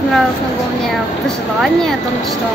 понравилось новогоднее пожелание о том, что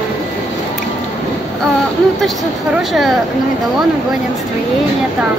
э, ну, то, что хорошее ну, и дало новогоднее настроение, там,